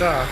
Так.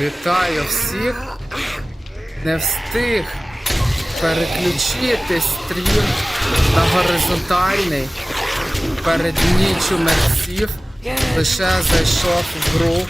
Вітаю всіх. Не встиг переключити стрім на горизонтальний перед ніччю мерців. Лише зайшов в гру,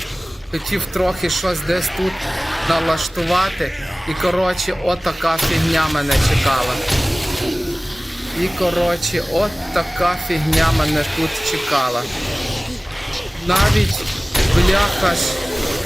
хотів трохи щось десь тут налаштувати. І коротше, от така фігня мене чекала. І коротше, от така фігня мене тут чекала. Навіть бляха ж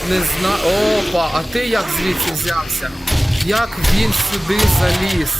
не зна. Опа, а ти як звідси взявся? Як він сюди заліз?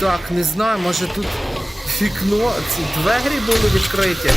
Так, не знаю, може тут вікно, ці двері були відкриті.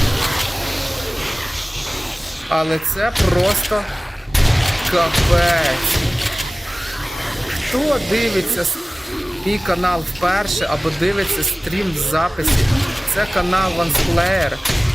Але це просто капець. Хто дивиться мій канал вперше або дивиться стрім в записі? Це канал OneSplayer.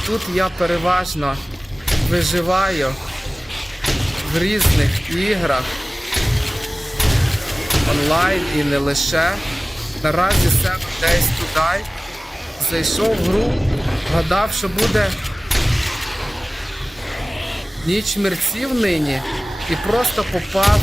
Тут я переважно виживаю в різних іграх онлайн і не лише. Наразі Seven Days to зайшов в гру, гадав, що буде ніч мерців нині і просто попав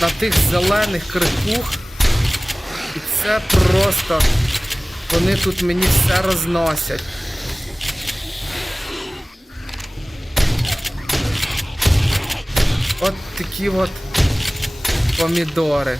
на тих зелених крикух. І це просто вони тут мені все розносять. От такі от помідори.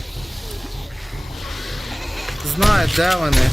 Знаю, де вони.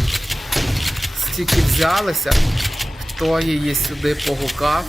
Стільки взялися, хто її сюди погукав.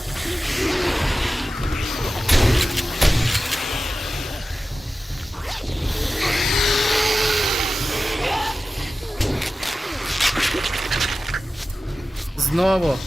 Знову,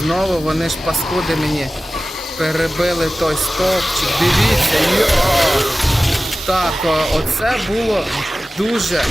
знову вони ж паскуди мені перебили той стовпчик. Дивіться, йо! Так, оце було дуже,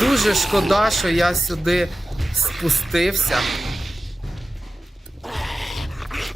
дуже шкода, що я сюди спустився.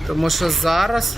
Тому що зараз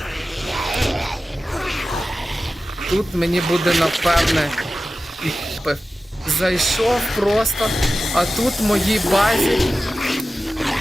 тут мені буде напевне зайшов просто, а тут в моїй базі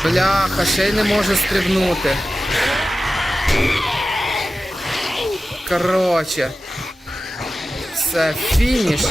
бляха, ще й не можу стрибнути. Коротше. Це фініш.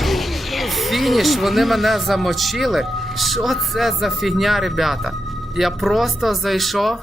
Фініш, вони мене замочили. Що це за фігня, ребята? Я просто зайшов.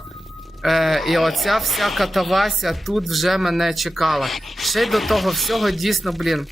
Е, і оця вся катавася тут вже мене чекала. Ще й до того всього дійсно, блін.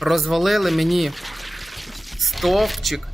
Розвалили мені стовпчик.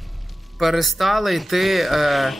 Перестали йти е,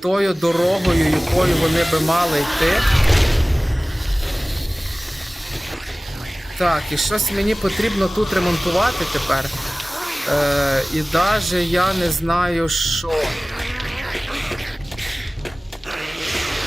тою дорогою, якою вони би мали йти. Так, і щось мені потрібно тут ремонтувати тепер. Е, і навіть я не знаю що.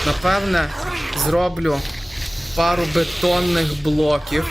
Напевне, зроблю пару бетонних блоків.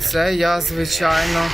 Це я, звичайно,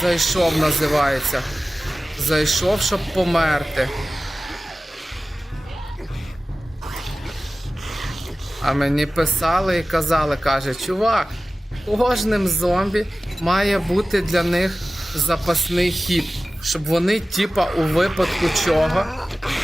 зайшов, називається. Зайшов, щоб померти. А мені писали і казали, каже, чувак, кожним зомбі має бути для них запасний хід, щоб вони, типа, у випадку чого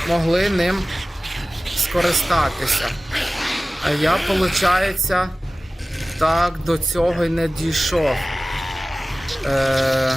могли ним скористатися. А я, виходить, так до цього й не дійшов. Е...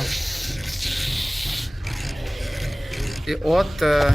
І от. Е...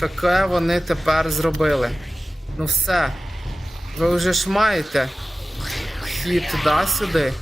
Таке вони тепер зробили. Ну все. Ви вже ж маєте хід да, сюди.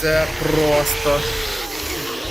Це просто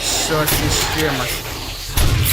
щось із чимось.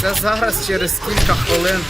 Це зараз через кілька хвилин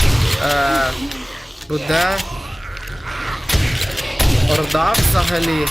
е, буде орда взагалі.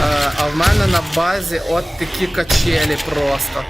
Е, а в мене на базі от такі качелі просто.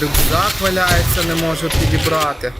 Рюкзак валяється, не можу підібрати.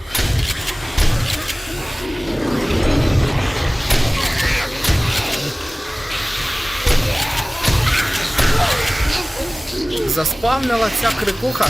Заспавнила ця крикуха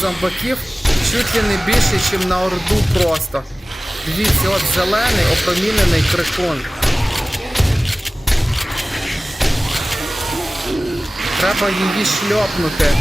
зомбаків чуть ли не більше, ніж на орду просто. Дивіться, от зелений опромінений крикун. Треба її шльопнути.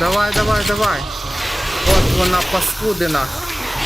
Давай, давай, давай. От вона паскудина.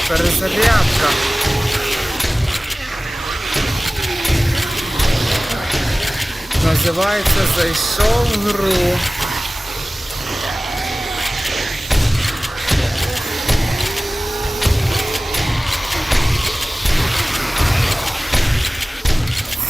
Перезарядка. Називається Зайшов в гру.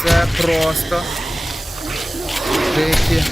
Це просто дикі.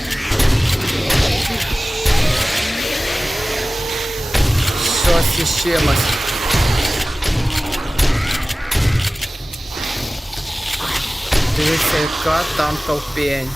Щось із чимось. Дивіться, яка там толпень.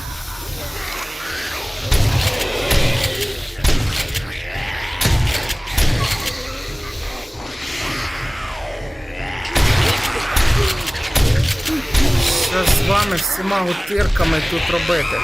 Що з вами всіма гутирками тут робити?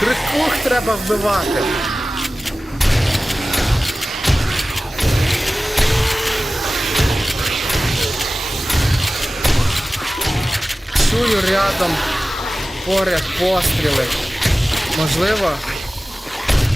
Крикух треба вбивати. Чую рядом поряд постріли. Можливо,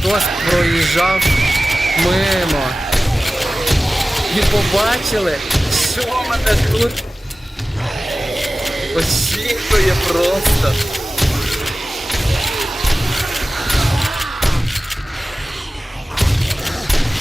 хтось проїжджав мимо. І побачили, що мене тут очікує просто.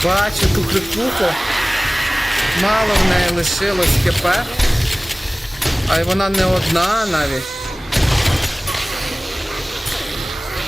Бачу ту крикуху. Мало в неї лишилось ХП. А й вона не одна навіть.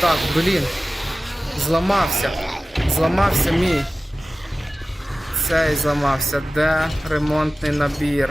Так, блін. Зламався. Зламався мій. Цей зламався. Де ремонтний набір?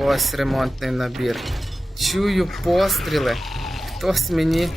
Ось ремонтний набір. Чую постріли. Хтось мені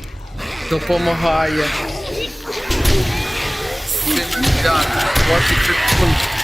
допомагає. Симуляр. От і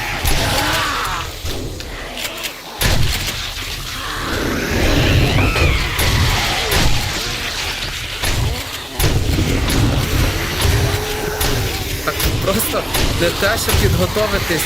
не те, що підготовитись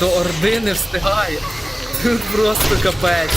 до орди не встигає. Тут просто капець.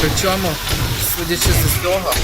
Причому, судячи з усього,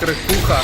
крикуха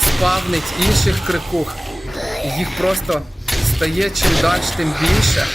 спавнить інших крикух. Їх просто стає чим далі, тим більше.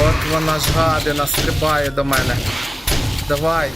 От вона ж гадина стрибає до мене. Давай.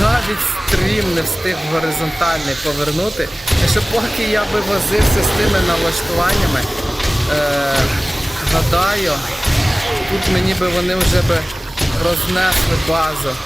Навіть стрім не встиг горизонтальний повернути. І що поки я би возився з тими налаштуваннями, е, гадаю, тут мені би вони вже би рознесли базу.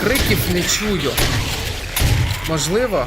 Криків не чую. Можливо,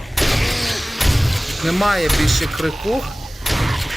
немає більше крикух.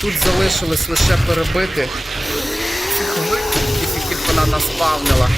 Тут залишилось лише перебити цих викликів, яких вона наспавнила.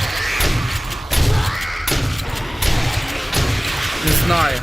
Не знаю.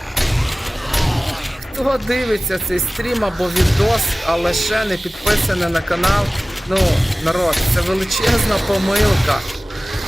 Хто дивиться цей стрім або відос, але ще не підписаний на канал. Ну, народ, це величезна помилка.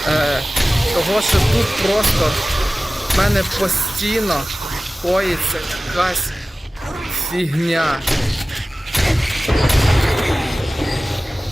Е, того, що тут просто в мене постійно коїться якась фігня.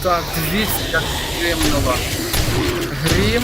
Так, дивіться, як гримнуло. Грім.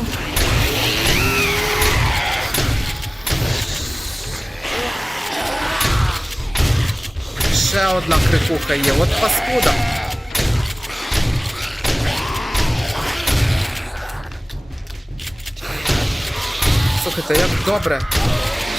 Ще одна крикуха є. От паскуда. бачите, як добре,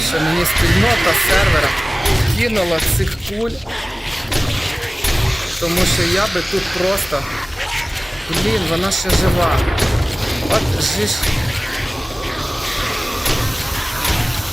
що мені спільнота сервера кинула цих куль. Тому що я би тут просто... Блін, вона ще жива. От жиш.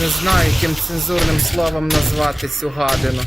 Не знаю, яким цензурним словом назвати цю гадину.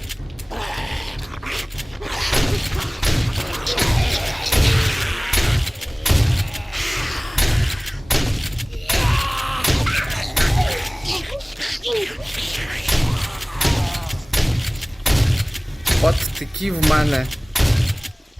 Такі в мене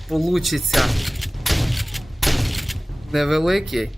получиться невеликий,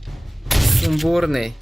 сумбурний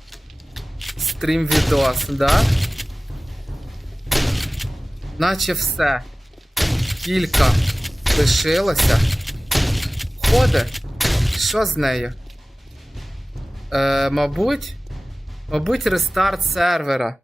стрім відос, да? Наче все. Кілька лишилося. Ходить. Що з нею? Е, мабуть. Мабуть, рестарт сервера.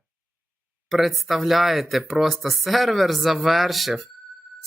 Представляєте, просто сервер завершив.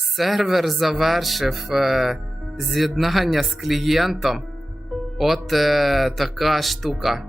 Сервер завершив е, з'єднання з клієнтом. От е, така штука.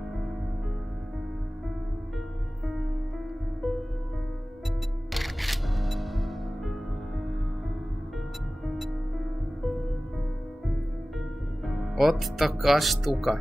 От така штука.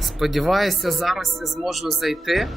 Сподіваюся, зараз я зможу зайти,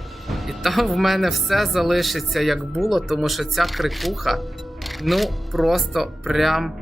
і там в мене все залишиться як було, тому що ця крикуха, ну, просто прям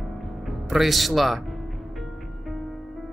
прийшла.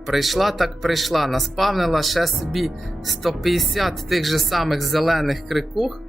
Прийшла так прийшла. Наспавнила ще собі 150 тих же самих зелених крикух.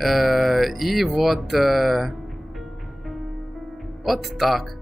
Е, і от. Е, от так.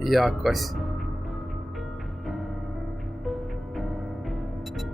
Якось.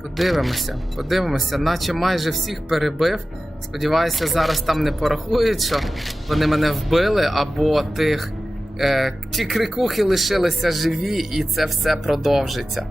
Подивимося, подивимося, наче майже всіх перебив. Сподіваюся, зараз там не порахують, що вони мене вбили, або тих. Е, ті крикухи лишилися живі, і це все продовжиться.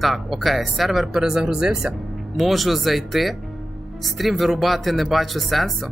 Так, окей, сервер перезагрузився. Можу зайти. Стрім вирубати не бачу сенсу.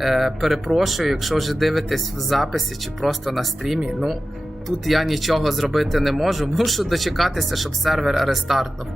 Е, перепрошую, якщо вже дивитесь в записі чи просто на стрімі. Ну, тут я нічого зробити не можу. Мушу дочекатися, щоб сервер рестартнув.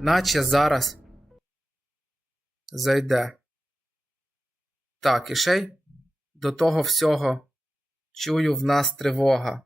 Наче зараз зайде. Так, і ще й до того всього чую в нас тривога.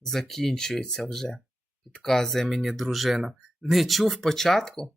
Закінчується вже, підказує мені дружина. Не чув початку.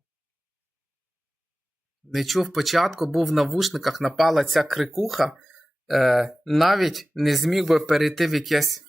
Не чув початку, був в навушниках, напала ця крикуха. Е, навіть не зміг би перейти в якесь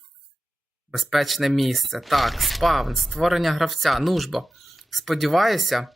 безпечне місце. Так, спавн, створення гравця. Ну ж бо. Сподіваюся.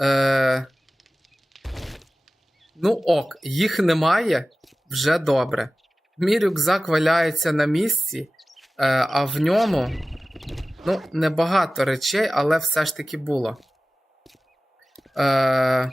Е, ну ок, їх немає вже добре. Мій рюкзак валяється на місці, е, а в ньому. Ну, небагато речей, але все ж таки було. Е,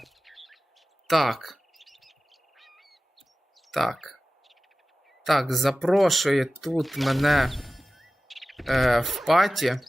так. Так. Так, запрошує тут мене е, в паті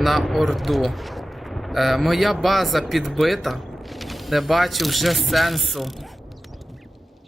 на Орду. Е, моя база підбита. Не бачу вже сенсу.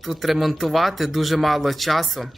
Тут ремонтувати дуже мало часу.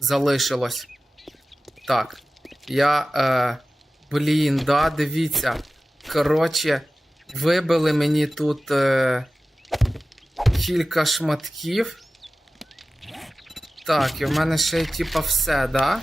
Залишилось. Так. Я. Е, блін, да, дивіться. Коротше, вибили мені тут е, кілька шматків. Так, і в мене ще й типа все, да?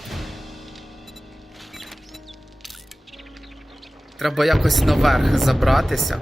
Треба якось наверх забратися.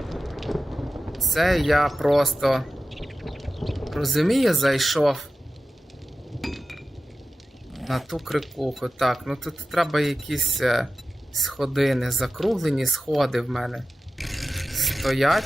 Це я просто. Розумію, зайшов. На ту крикуху. Так, ну тут треба якісь е, сходини. Закруглені сходи в мене. Стоять.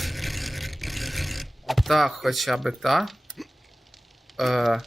Отак хоча б, та. Е,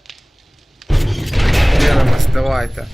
дивимось, давайте.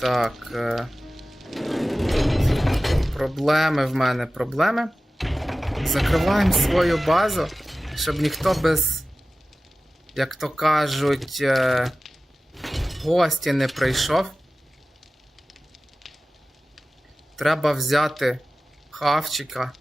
Так. Е, проблеми в мене, проблеми. Закриваємо свою базу, щоб ніхто без, як то кажуть, е, гості не прийшов. Треба взяти хавчика.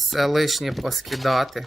Все лишнє поскидати.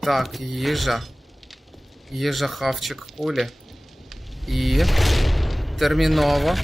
Так, їжа. Їжа хавчик кулі. І терміново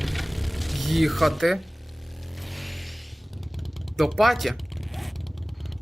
їхати. До паті?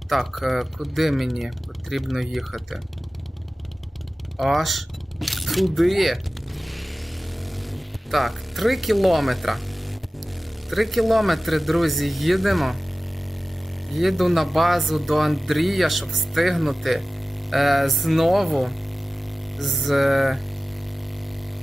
Так, е, куди мені потрібно їхати? Аж туди. Так, 3 кілометра. 3 кілометри, друзі, їдемо. Їду на базу до Андрія, щоб встигнути е, знову з е,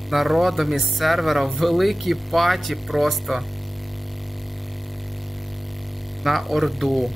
народом із сервера в великій паті просто на Орду.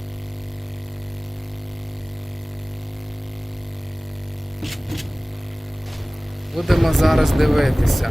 Будемо зараз дивитися,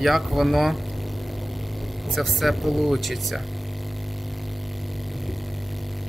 як воно це все получиться.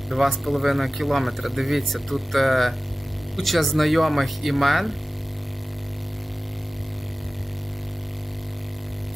Два з половиною кілометра. Дивіться, тут е, куча знайомих імен.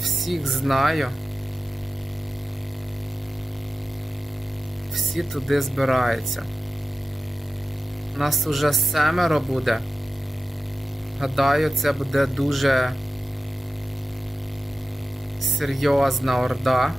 Всіх знаю. Всі туди збираються. Нас уже семеро буде. Гадаю, це буде дуже серйозна орда.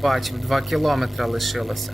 Бачив, 2 кілометри лишилося.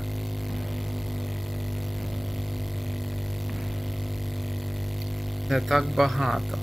Не так багато.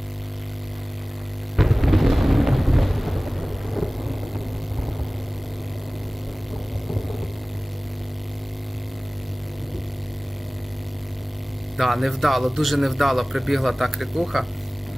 Да, невдало, дуже невдало прибігла та крикуха.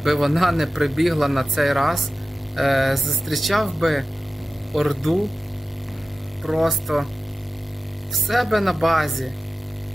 Би вона не прибігла на цей раз, е, зустрічав би Орду просто в себе на базі.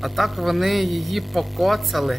А так вони її покоцали.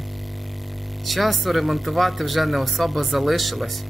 Часу ремонтувати вже не особо залишилось.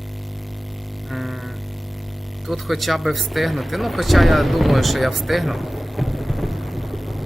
Тут хоча б встигнути. Ну, хоча я думаю, що я встигну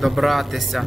добратися.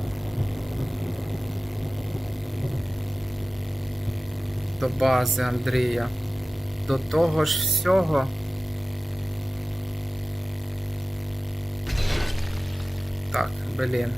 До бази Андрія. До того ж всього. Так, блін.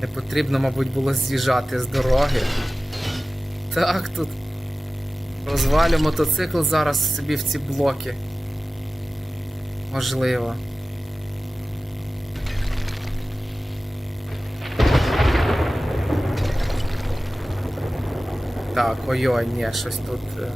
Не потрібно, мабуть, було з'їжджати з дороги. Так, тут розвалю мотоцикл зараз собі в ці блоки. Можливо. Так, ой-ой, ні, щось тут. е.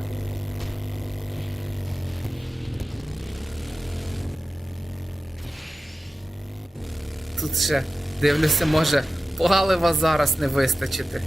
Тут ще, дивлюся, може палива зараз не вистачити.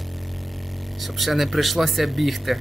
Щоб ще не прийшлося бігти.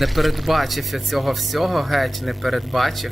Не передбачив я цього всього, геть не передбачив.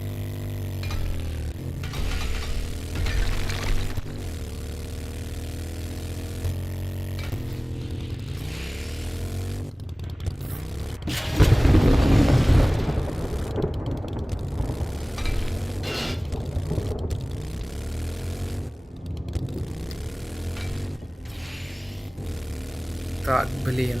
Так, блін.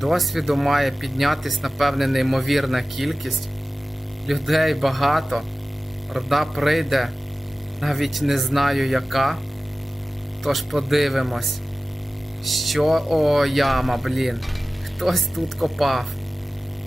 Досвіду має піднятись, напевне, неймовірна кількість. Людей багато. Орда прийде, навіть не знаю яка. Тож подивимось. Що. О, яма, блін. Хтось тут копав.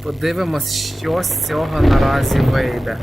Подивимось, що з цього наразі вийде.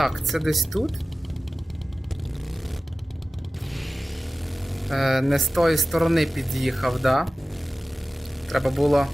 Так, це десь тут. Е, не з тої сторони під'їхав, да? Треба було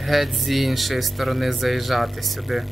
геть з іншої сторони заїжджати сюди.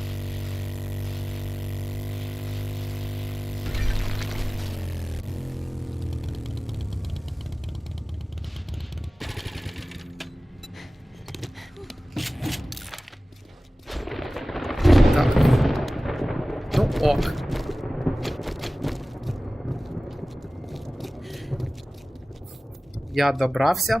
Я добрався,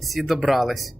всі добрались.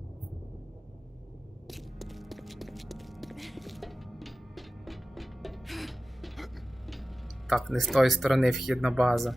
Так, не з тої сторони вхідна база.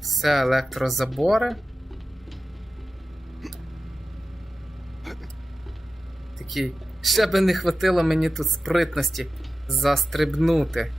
Все електрозабори. Такий. Ще би не хватило мені тут спритності застрибнути.